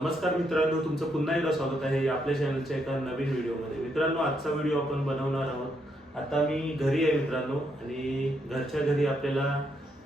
नमस्कार मित्रांनो तुमचं पुन्हा एकदा स्वागत आहे आपल्या चॅनलच्या एका नवीन व्हिडिओमध्ये. मित्रांनो आजचा व्हिडिओ आपण बनवणार आहोत. आता मी घरी आहे मित्रांनो आणि घरच्या घरी आपल्याला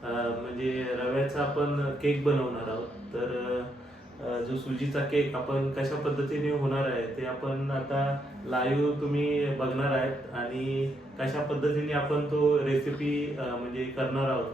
म्हणजे रव्याचा आपण केक बनवणार आहोत. तर जो सुजीचा केक आपण कशा पद्धतीने होणार आहे ते आपण आता लाईव्ह तुम्ही बघणार आहेत आणि कशा पद्धतीने आपण तो रेसिपी म्हणजे करणार आहोत.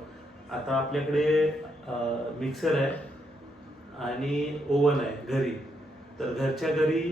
आता आपल्याकडे मिक्सर आहे. आणि ओव्हन आहे घरी. तर घरच्या घरी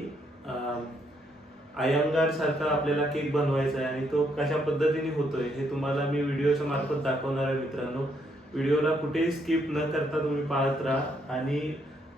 अयंगार सारखा आपल्याला केक बनवायचा आहे आणि तो कशा पद्धतीने होतोय हे तुम्हाला मी व्हिडिओच्या मार्फत दाखवणार आहे मित्रांनो. व्हिडिओला कुठेही स्किप न करता तुम्ही पाहत राहा आणि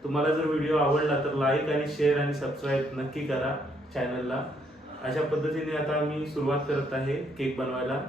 तुम्हाला जर व्हिडिओ आवडला तर लाईक आणि शेअर आणि सबस्क्राईब नक्की करा चॅनलला. अशा पद्धतीने आता मी सुरुवात करत आहे केक बनवायला.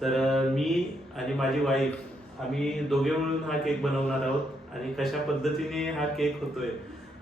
तर मी आणि माझी वाईफ आम्ही दोघे मिळून हा केक बनवणार आहोत. आणि कशा पद्धतीने हा केक होतोय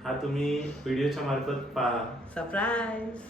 हा तुम्ही व्हिडिओच्या मार्फत पहा. सरप्राईज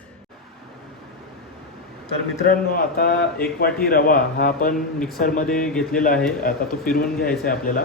तर मित्रांनो आता एक वाटी रवा हा आपण मिक्सरमध्ये घेतलेला आहे. आता तो फिरवून घ्यायचा आहे आपल्याला.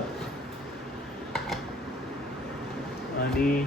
आणि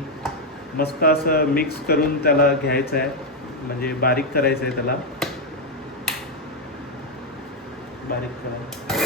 मस्त असं मिक्स करून त्याला घ्यायचं आहे. म्हणजे बारीक करायचं आहे त्याला. बारीक करा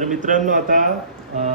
तर मित्रांनो आता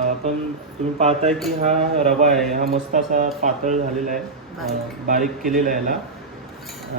आपण तुम्ही पाहताय की हा रवा आहे. हा मस्त असा पातळ झालेला आहे. बारीक. केलेला आहे याला.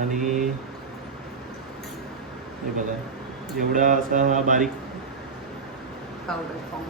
आणि हे बघा एवढा असा हा बारीक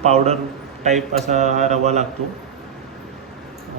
पावडर टाईप असा हा रवा लागतो.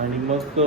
आणि मग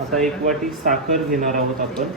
आता एक वाटी साखर घेणार आहोत आपण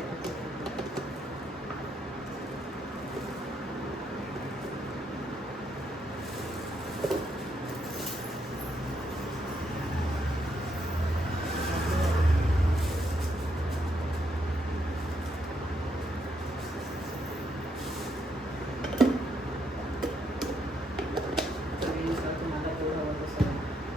चवीनुसार तुम्हाला जेवढं हवं तसं.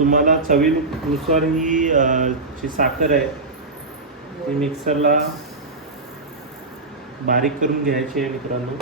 तुम्हाला चवीनुसार ही जी साखर आहे ती मिक्सरला बारीक करून घ्यायची आहे मित्रांनो.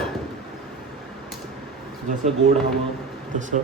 जसं गोड हवं तसं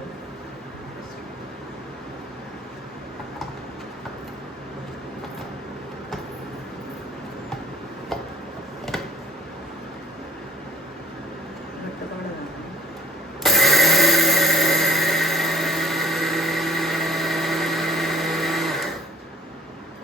घट्ट पावडर आहे.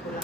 खोला.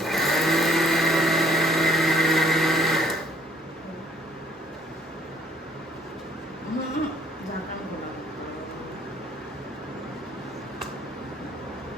हम्म, झाकण खोला.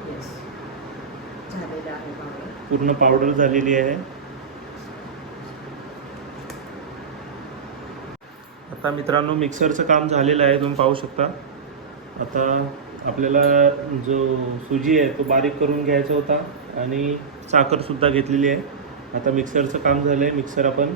Yes. झालेलं आहे पावडर पूर्ण पावडर झालेली आहे. आता मित्रांनो मिक्सरचं काम झालेलं आहे तुम्ही पाहू शकता. आता आपल्याला जो सुजी आहे तो बारीक करून घ्यायचा होता आणि साखरसुद्धा घेतलेली आहे. आता मिक्सरचं काम झालं आहे. मिक्सर आपण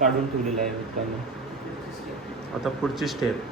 काढून ठेवलेला आहे मित्रांनो. आता पुढची स्टेप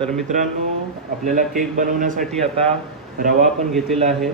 तर मित्रांनो आपल्याला केक बनवण्यासाठी आता रवा पण घेतलेला आहे.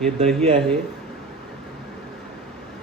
हे दही आहे.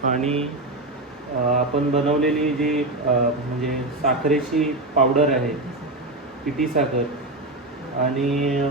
आणि आपण बनवलेली जी म्हणजे साखरेची पावडर आहे पिटी साखर आणि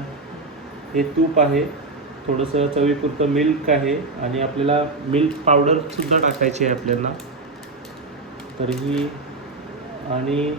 हे तूप आहे थोडंसं चवीपुरतं मिल्क आहे आणि आपल्याला मिल्क पावडरसुद्धा टाकायची आहे आपल्याला. तर ही आणि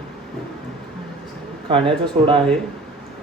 खाण्याचा सोडा आहे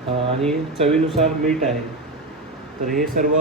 आणि चवीनुसार मीठ आहे. तर हे सर्व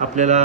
आपल्याला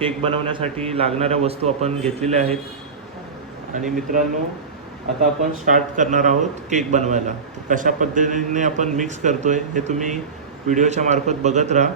केक बनवण्यासाठी लागणाऱ्या वस्तू आपण घेतलेल्या आहेत. आणि मित्रांनो आता आपण स्टार्ट करणार आहोत केक बनवायला. तर कशा पद्धतीने आपण मिक्स करतो आहे हे तुम्ही व्हिडिओच्या मार्फत बघत राहा.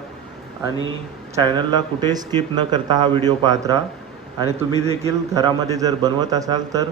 आणि चॅनलला कुठेही स्किप न करता हा व्हिडिओ पाहत राहा. आणि तुम्ही देखील घरामध्ये जर बनवत असाल तर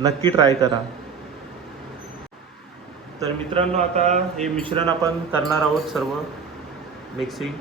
नक्की ट्राय करा. तर मित्रांनो आता हे मिश्रण आपण करणार आहोत सर्व मिक्सिंग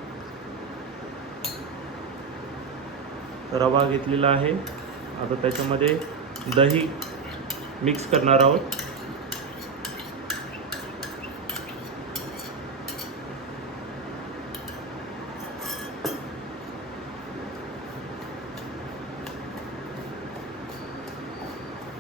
रवा घेतलेला आहे. आता त्याच्यामध्ये दही मिक्स करणार आहोत.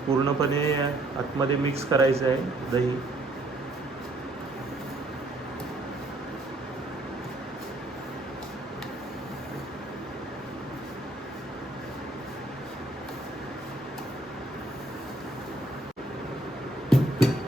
पूर्णपणे आतमध्ये मिक्स करायचं आहे दही.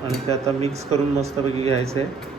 आणि ते आता मिक्स करून मस्तपैकी घ्यायचं आहे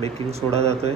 बेकिंग सोडा जातोय.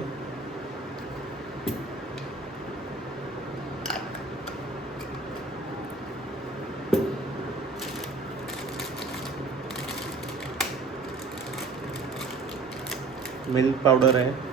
मिल्क पावडर आहे.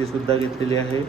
ती सुद्धा घेतलेली आहे.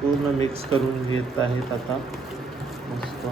पूर्ण मिक्स करून घेत आहेत आता. मस्त.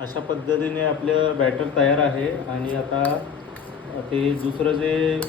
अशा पद्धतीने आपलं बॅटर तयार आहे आणि आता ते दुसरं जे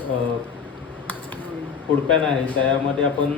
फूडपॅन आहे त्यामध्ये आपण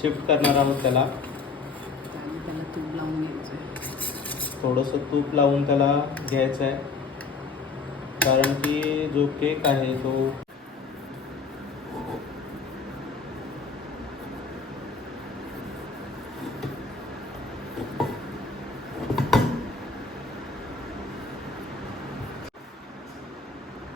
शिफ्ट करणार आहोत त्याला. त्याला तूप लावून घ्यायचं आहे थोडंसं तूप लावून त्याला घ्यायचं आहे कारण की जो केक आहे तो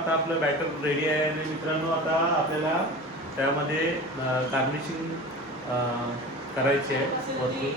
आता आपलं बॅकअप रेडी आहे. आणि मित्रांनो आता आपल्याला त्यामध्ये गार्निशिंग करायची आहे वरती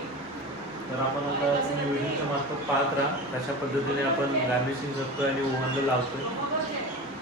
तर आपण आता तुम्ही व्हिडिओच्या मार्फत पाहत राहा. कशा पद्धतीने आपण गार्निशिंग करतोय आणि ओव्हनला लावतोय.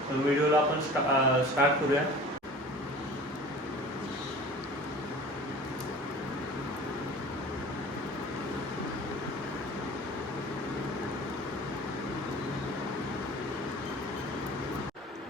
तर व्हिडिओला आपण स्टा स्टार्ट करूया.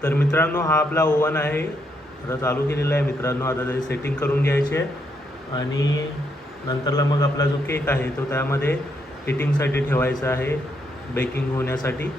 तर मित्रांनो हा आपला ओव्हन आहे. आता चालू केलेला आहे मित्रांनो. आता त्याची सेटिंग करून घ्यायची आहे. आणि नंतरला मग आपला जो केक आहे तो त्यामध्ये हिटिंगसाठी ठेवायचा आहे. बेकिंग होण्यासाठी.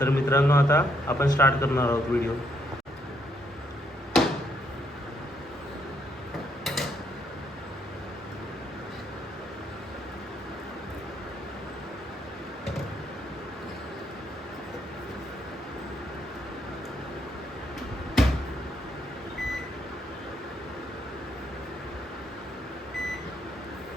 तर मित्रांनो आता आपण स्टार्ट करणार आहोत व्हिडिओ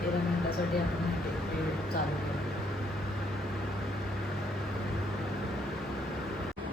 तेरा मिनिटासाठी आपण हे ते चालू करू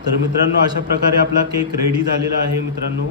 तर मित्रांनो अशा प्रकारे आपला केक रेडी झालेला आहे मित्रांनो.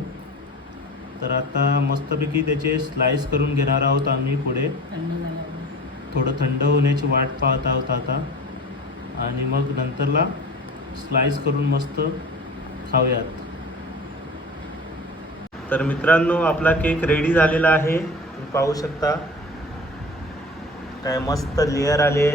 तर आता मस्तपैकी त्याचे स्लाइस करून घेणार आहोत आम्ही पुढे. थंड थोडं होण्याची वाट पाहत आहोत आता. आणि मग नंतरला स्लाइस करून मस्त खाऊयात. तर मित्रांनो आपला केक रेडी झालेला आहे. तुम्ही पाहू शकता. काय मस्त लेअर आले.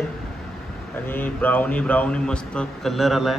आणि ब्राउनी ब्राउनी मस्त कलर आलाय.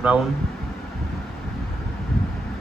ब्राऊन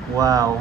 वाव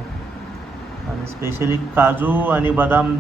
आणि स्पेशली काजू आणि बदाम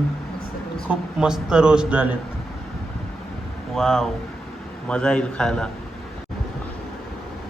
खूप मस्त रोस्ट झालेत. वाव मजा येईल खायला.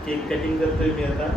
केक कटिंग करतोय मी आता.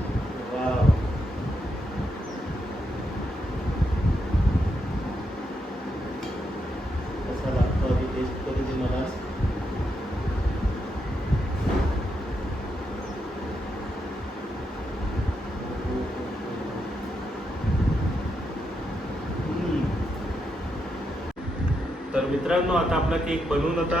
तर मित्रांनो आता आपला केक बनवून आता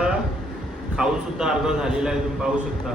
खाऊन सुद्धा अर्धा झालेला आहे तुम्ही पाहू शकता.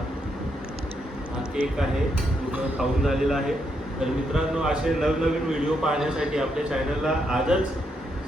हा केक आहे पूर्ण खाऊन झालेला आहे. तर मित्रांनो असे नवनवीन व्हिडिओ पाहण्यासाठी आपल्या चॅनलला आजच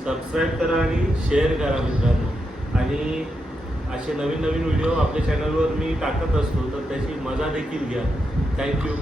सबस्क्राईब करा आणि शेअर करा मित्रांनो. आणि असे नवीन नवीन व्हिडिओ आपल्या चॅनलवर मी टाकत असतो तर त्याची मजा देखील घ्या. थँक्यू